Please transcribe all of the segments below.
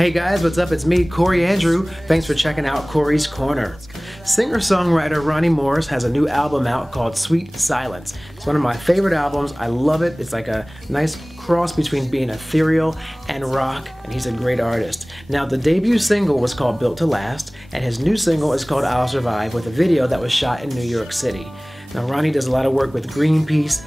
Hey guys, what's up? It's me, Corey Andrew. Thanks for checking out Corey's Corner. Singer-songwriter Ronny Morris has a new album out called Sweet Silence. It's one of my favorite albums. I love it. It's like a nice cross between being ethereal and rock, and he's a great artist. Now, the debut single was called Built to Last, and his new single is called I'll Survive with a video that was shot in New York City. Now, Ronny does a lot of work with Greenpeace.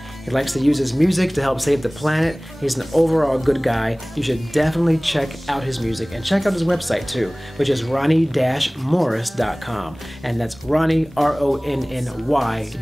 He likes to use his music to help save the planet. He's an overall good guy. You should definitely check out his music and check out his website too, which is ronny-morris.com. And that's Ronny, R O N N Y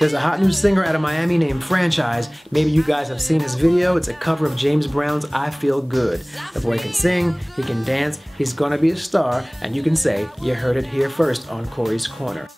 There's a hot new singer out of Miami named Franchise. Maybe you guys have seen his video. It's a cover of James Brown's I Feel Good. The boy can sing, he can dance, he's gonna be a star, and you can say you heard it here first on Corey's Corner.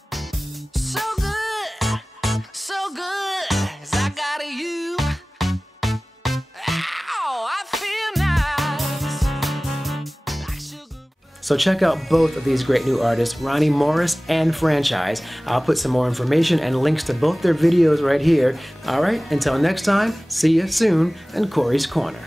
So check out both of these great new artists, Ronny Morris and Franchise. I'll put some more information and links to both their videos right here. All right, until next time, see you soon in Corey's Corner.